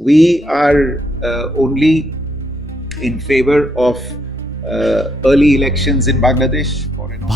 we are uh, only in favor of uh, early elections in Bangladesh.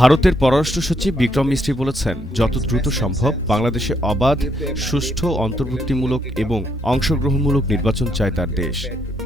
ভারতের পররাষ্ট্র সচিব বিক্রম মিস্ত্রি বলেছেন যত দ্রুত সম্ভব বাংলাদেশে অবাধ সুষ্ঠু অন্তর্ভুক্তিমূলক এবং অংশগ্রহণমূলক নির্বাচন চায় তার দেশ।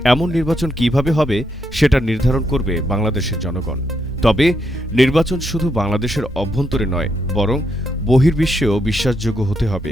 এমন নির্বাচন কীভাবে হবে সেটা নির্ধারণ করবে বাংলাদেশের জনগণ। তবে নির্বাচন শুধু বাংলাদেশের অভ্যন্তরে নয় বরং বহির্বিশ্বেও বিশ্বাসযোগ্য হতে হবে।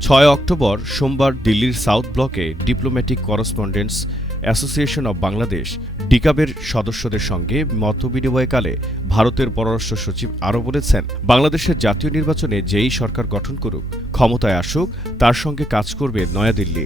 ছয় অক্টোবর সোমবার দিল্লির সাউথ ব্লকে diplomatic correspondents association of Bangladesh ডিকাবের সদস্যদের সঙ্গে মতবিনিময়কালে ভারতের পররাষ্ট্র সচিব আরও বলেছেন, বাংলাদেশের জাতীয় নির্বাচনে যেই সরকার গঠন করুক, ক্ষমতায় আসুক, তার সঙ্গে কাজ করবে নয়াদিল্লি।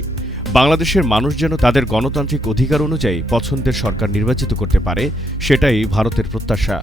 বাংলাদেশের মানুষ যেন তাদের গণতান্ত্রিক অধিকার অনুযায়ী পছন্দের সরকার নির্বাচিত করতে পারে, সেটাই ভারতের প্রত্যাশা।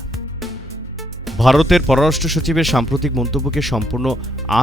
ভারতের পররাষ্ট্র সচিবের সাম্প্রতিক মন্তব্যকে সম্পূর্ণ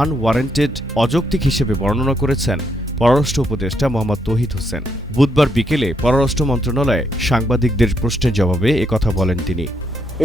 আনওয়ারেন্টেড অযৌক্তিক হিসেবে বর্ণনা করেছেন পররাষ্ট্র উপদেষ্টা মোহাম্মদ তৌহিদ হোসেন। বুধবার বিকেলে পররাষ্ট্র মন্ত্রণালয়ে সাংবাদিকদের প্রশ্নের জবাবে একথা বলেন তিনি।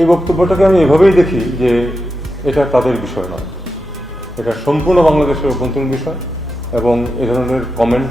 এই বক্তব্যটাকে আমি এভাবেই দেখি যে এটা তাদের বিষয় নয়। এটা সম্পূর্ণ বাংলাদেশের অভ্যন্তরীণ বিষয় এবং এ ধরনের কমেন্ট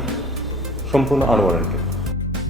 সম্পূর্ণ আনওয়ারেন্টেড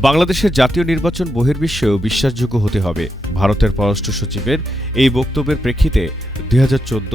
বাংলাদেশের জাতীয় নির্বাচন বহির্বিশ্বেও বিশ্বাসযোগ্য হতে হবে। ভারতের পররাষ্ট্র সচিবের এই বক্তব্যের প্রেক্ষিতে দুই হাজার চোদ্দ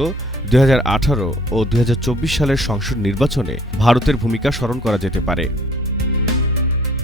ও দুই হাজার চব্বিশ সালের সংসদ নির্বাচনে ভারতের ভূমিকা স্মরণ করা যেতে পারে।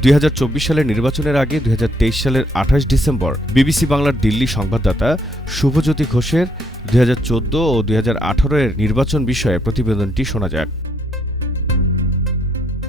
দুই হাজার চব্বিশ সালের নির্বাচনের আগে দুই হাজার তেইশ সালের আঠাশ ডিসেম্বর বিবিসি বাংলার দিল্লি সংবাদদাতা শুভজ্যোতি ঘোষের দুই হাজার চৌদ্দ ও দুই হাজার আঠারো এর নির্বাচন বিষয়ে প্রতিবেদনটি শোনা যাক।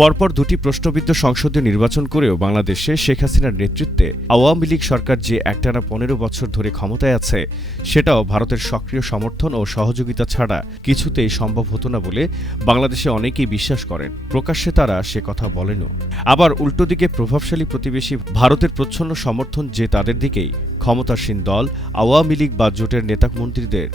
পরপর দুটি প্রশ্নবিদ্ধ সংসদীয় নির্বাচন করেও বাংলাদেশে শেখ হাসিনার নেতৃত্বে আওয়ামী লীগ সরকার যে একটানা পনেরো বছর ধরে ক্ষমতায় আছে, সেটাও ভারতের সক্রিয় সমর্থন ও সহযোগিতা ছাড়া কিছুতেই সম্ভব হতো না বলে বাংলাদেশে অনেকেই বিশ্বাস করেন। প্রকাশ্যে তারা সে কথা বলেনও। আবার উল্টো দিকে প্রভাবশালী প্রতিবেশী ভারতের প্রচ্ছন্ন সমর্থন যে তাদের দিকেই, ক্ষমতাসীন দল, আওয়ামী লীগ বা জোটের নেতা মন্ত্রীদের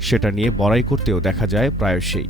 সেটা নিয়ে বড়াই করতেও দেখা যায় প্রায়শই।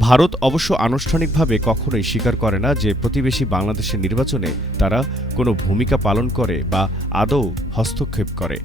ভারত অবশ্য আনুষ্ঠানিকভাবে কখনোই স্বীকার করে না যে প্রতিবেশী বাংলাদেশের নির্বাচনে তারা কোনো ভূমিকা পালন করে বা আদৌ হস্তক্ষেপ করে।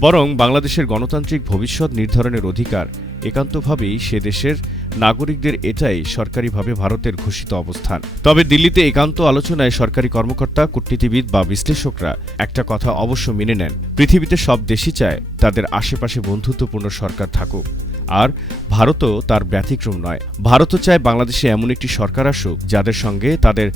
বরং বাংলাদেশের গণতান্ত্রিক ভবিষ্যৎ নির্ধারণের অধিকার একান্তভাবেই সে দেশের নাগরিকদের এটাই সরকারিভাবে ভারতের ঘোষিত অবস্থান। তবে দিল্লিতে একান্ত আলোচনায় সরকারি কর্মকর্তা, কূটনীতিবিদ বা বিশ্লেষকরা একটা কথা অবশ্য মেনে নেন। পৃথিবীতে সব দেশই চায় তাদের আশেপাশে বন্ধুত্বপূর্ণ সরকার থাকুক। আর ভারতও তার ব্যতিক্রম নয়। ভারতও চায় বাংলাদেশে এমন একটি সরকার আসুক, যাদের সঙ্গে তাদের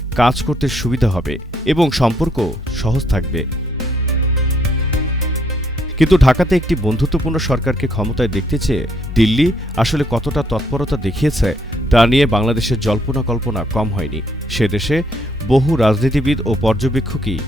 কাজ করতে সুবিধা হবে এবং সম্পর্ক সহজ থাকবে। কিন্তু ঢাকাতে একটি বন্ধুত্বপূর্ণ সরকারকে ক্ষমতায় দেখতে চেয়ে দিল্লি আসলে কতটা তৎপরতা দেখিয়েছে, তা নিয়ে বাংলাদেশের জল্পনা কল্পনা কম হয়নি। সে দেশে বহু রাজনীতিবিদ ও পর্যবেক্ষকই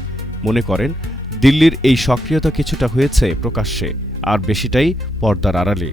মনে করেন, দিল্লির এই সক্রিয়তা কিছুটা হয়েছে প্রকাশ্যে, আর বেশিটাই পর্দার আড়ালে।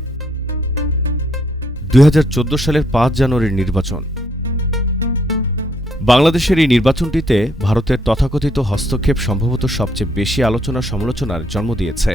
দুই হাজার চোদ্দ সালের পাঁচ জানুয়ারির নির্বাচন। বাংলাদেশের এই নির্বাচনটিতে ভারতের তথাকথিত হস্তক্ষেপ সম্ভবত সবচেয়ে বেশি আলোচনা সমালোচনার জন্ম দিয়েছে।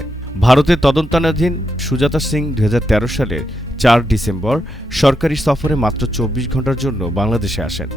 ভারতের তদন্তানাধীন সুজাতা সিং দুই হাজার তেরো সালের চার ডিসেম্বর সরকারি সফরে মাত্র চব্বিশ ঘণ্টার জন্য বাংলাদেশে আসেন।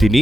তিনি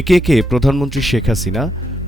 একে একে প্রধানমন্ত্রী শেখ হাসিনা,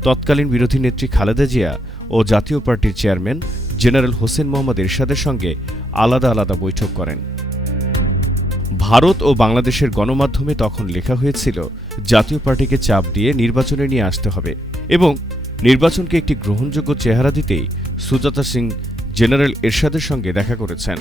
তৎকালীন বিরোধী নেত্রী খালেদা জিয়া ও জাতীয় পার্টির চেয়ারম্যান জেনারেল হোসেন মোহাম্মদ এরশাদের সঙ্গে আলাদা আলাদা বৈঠক করেন। ভারত ও বাংলাদেশের গণমাধ্যমে তখন লেখা হয়েছিল, জাতীয় পার্টিকে চাপ দিয়ে নির্বাচনে নিয়ে আসতে হবে এবং নির্বাচনকে একটি গ্রহণযোগ্য চেহারা দিতেই সুজাতা সিং জেনারেল এরশাদের সঙ্গে দেখা করেছেন।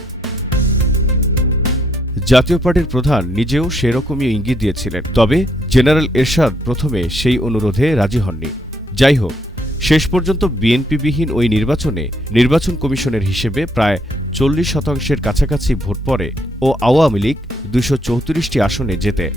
জাতীয় পার্টির প্রধান নিজেও সেরকমই ইঙ্গিত দিয়েছিলেন, তবে জেনারেল এরশাদ প্রথমে সেই অনুরোধে রাজি হননি। যাই হোক শেষ পর্যন্ত বিএনপিবিহীন ওই নির্বাচনে নির্বাচন কমিশনের হিসেবে প্রায় চল্লিশ শতাংশের কাছাকাছি ভোট পড়ে ও আওয়ামী লীগ দুশো চৌত্রিশটি আসনে জেতে।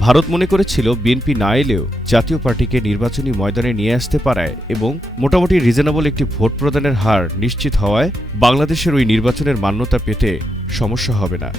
ভারত মনে করেছিল বিএনপি না এলেও জাতীয় পার্টিকে নির্বাচনী ময়দানে নিয়ে আসতে পারায় এবং মোটামুটি রিজনেবল একটি ভোট প্রদানের হার নিশ্চিত হওয়ায় বাংলাদেশের ওই নির্বাচনের মান্যতা পেতে সমস্যা হবে না।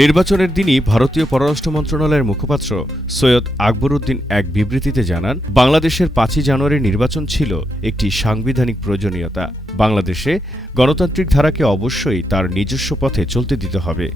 নির্বাচনের দিনই ভারতীয় পররাষ্ট্র মন্ত্রণালয়ের মুখপাত্র সৈয়দ আকবরউদ্দিন এক বিবৃতিতে জানান, বাংলাদেশের পাঁচই জানুয়ারি নির্বাচন ছিল একটি সাংবিধানিক প্রয়োজনীয়তা। বাংলাদেশে গণতান্ত্রিক ধারাকে অবশ্যই তার নিজস্ব পথে চলতে দিতে হবে।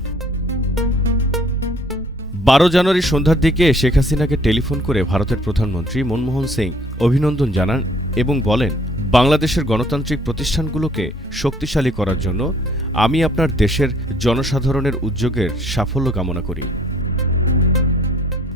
বারো জানুয়ারি সন্ধ্যার দিকে শেখ হাসিনাকে টেলিফোন করে ভারতের প্রধানমন্ত্রী মনমোহন সিং অভিনন্দন জানান এবং বলেন বাংলাদেশের গণতান্ত্রিক প্রতিষ্ঠানগুলোকে শক্তিশালী করার জন্য আমি আপনার দেশের জনসাধারণের উদ্যোগের সাফল্য কামনা করি।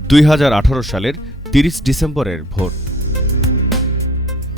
দুই হাজার আঠারো সালের তিরিশ ডিসেম্বরের ভোট।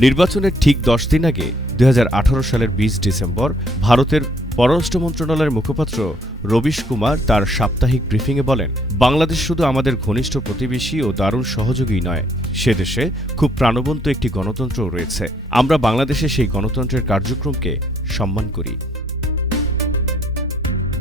নির্বাচনের ঠিক দশ দিন আগে দুই হাজার আঠারো সালের বিশ ডিসেম্বর ভারতের পররাষ্ট্র মন্ত্রণালয়ের মুখপাত্র রবিশ কুমার তার সাপ্তাহিক ব্রিফিংয়ে বলেন, বাংলাদেশ শুধু আমাদের ঘনিষ্ঠ প্রতিবেশী ও দারুণ সহযোগী নয়, সে দেশে খুব প্রাণবন্ত একটি গণতন্ত্রও রয়েছে। আমরা বাংলাদেশে সেই গণতন্ত্রের কার্যক্রমকে সম্মান করি।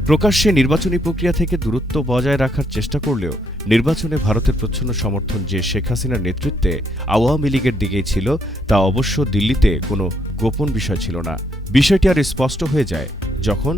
প্রকাশ্যে নির্বাচনী প্রক্রিয়া থেকে দূরত্ব বজায় রাখার চেষ্টা করলেও নির্বাচনে ভারতের প্রচ্ছন্ন সমর্থন যে শেখ হাসিনার নেতৃত্বে আওয়ামী লীগের দিকেই ছিল, তা অবশ্য দিল্লিতে কোনো গোপন বিষয় ছিল না। বিষয়টি আর স্পষ্ট হয়ে যায় যখন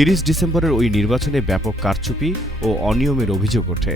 তিরিশ ডিসেম্বরের ওই নির্বাচনে ব্যাপক কারচুপি ও অনিয়মের অভিযোগ ওঠে।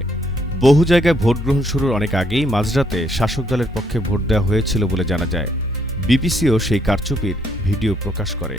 বহু জায়গায় ভোট গ্রহণ শুরুর অনেক আগেই মাঝরাতে শাসক দলের পক্ষে ভোট দেওয়া হয়েছিল বলে জানা যায়। বিবিসিও সেই কারচুপির ভিডিও প্রকাশ করে।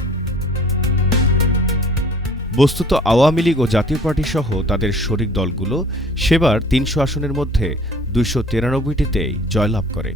বস্তুত আওয়ামী লীগ ও জাতীয় পার্টি সহ তাদের শরিক দলগুলো সেবার তিনশো আসনের মধ্যে দুইশো তিরানব্বইটিতেই জয়লাভ করে।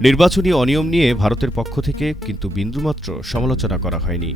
নির্বাচনী অনিয়ম নিয়ে ভারতের পক্ষ থেকে কিন্তু বিন্দুমাত্র সমালোচনা করা হয়নি।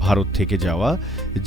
ভারত থেকে যাওয়া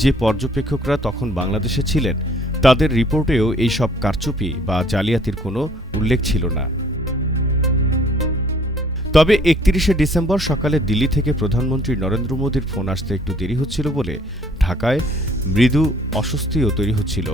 যে পর্যবেক্ষকরা তখন বাংলাদেশে ছিলেন, তাদের রিপোর্টেও এই সব কারচুপি বা জালিয়াতির কোনো উল্লেখ ছিল না। তবে একত্রিশে ডিসেম্বর সকালে দিল্লি থেকে প্রধানমন্ত্রী নরেন্দ্র মোদীর ফোন আসতে একটু দেরি হচ্ছিল বলে ঢাকায় মৃদু অস্বস্তিও তৈরি হচ্ছিল।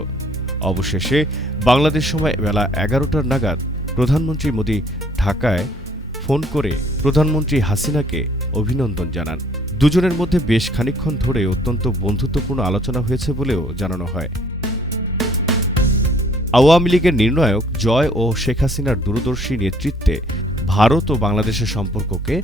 অবশেষে বাংলাদেশ সময় বেলা এগারোটার নাগাদ প্রধানমন্ত্রী মোদী ঢাকায় ফোন করে প্রধানমন্ত্রী হাসিনাকে অভিনন্দন জানান। দুজনের মধ্যে বেশ খানিকক্ষণ ধরে অত্যন্ত বন্ধুত্বপূর্ণ আলোচনা হয়েছে বলেও জানানো হয়। আওয়ামী লীগের নির্ণায়ক জয় ও শেখ হাসিনার দূরদর্শী নেতৃত্বে ভারত ও বাংলাদেশের সম্পর্ককে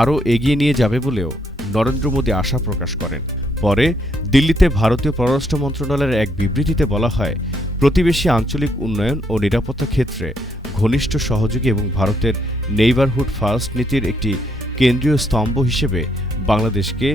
আরও এগিয়ে নিয়ে যাবে বলেও নরেন্দ্র মোদী আশা প্রকাশ করেন। পরে দিল্লিতে ভারতীয় পররাষ্ট্র মন্ত্রণালয়ের এক বিবৃতিতে বলা হয়, প্রতিবেশী আঞ্চলিক উন্নয়ন ও নিরাপত্তা ক্ষেত্রে ঘনিষ্ঠ সহযোগী এবং ভারতের নেইবারহুড ফার্স্ট নীতির একটি কেন্দ্রীয় স্তম্ভ হিসেবে বাংলাদেশকে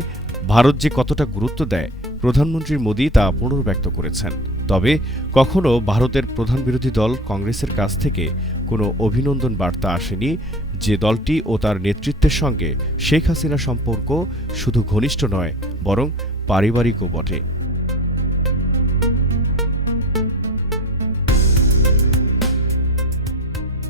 ভারত যে কতটা গুরুত্ব দেয়, প্রধানমন্ত্রী মোদী তা পুনর্ব্যক্ত করেছেন। তবে কখনো ভারতের প্রধান বিরোধী দল কংগ্রেসের কাছ থেকে কোনো অভিনন্দন বার্তা আসেনি যে দলটি ও তার নেতৃত্বের সঙ্গে শেখ হাসিনা সম্পর্ক শুধু ঘনিষ্ঠ নয়, বরং পারিবারিকও বটে।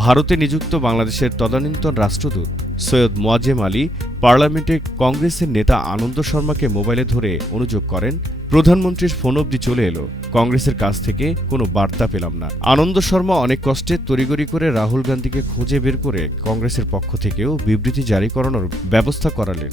ভারতে নিযুক্ত বাংলাদেশের তদানীন্তন রাষ্ট্রদূত সৈয়দ মোয়াজেম আলী পার্লামেন্টে কংগ্রেসের নেতা আনন্দ শর্মাকে মোবাইলে ধরে অনুযোগ করেন। প্রধানমন্ত্রীর ফোন অবধি চলে এলো। কংগ্রেসের কাছ থেকে কোনো বার্তা পেলাম না। আনন্দ শর্মা অনেক কষ্টে তড়িগড়ি করে রাহুল গান্ধীকে খুঁজে বের করে কংগ্রেসের পক্ষ থেকেও বিবৃতি জারি করানোর ব্যবস্থা করালেন।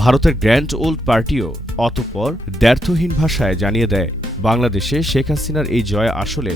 ভারতের গ্র্যান্ড ওল্ড পার্টিও অতঃপর দ্ব্যর্থহীন ভাষায় জানিয়ে দেয়, বাংলাদেশে শেখ হাসিনার এই জয় আসলে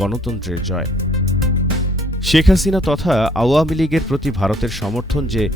গণতন্ত্রের জয়। শেখ হাসিনা তথা আওয়ামী লীগের প্রতি ভারতের সমর্থন যে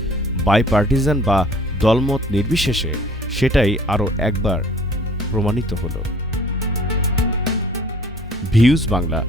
বাইপার্টিজান বা দলমত নির্বিশেষে, সেটাই আরও একবার প্রমাণিত হল। ভিউজ বাংলা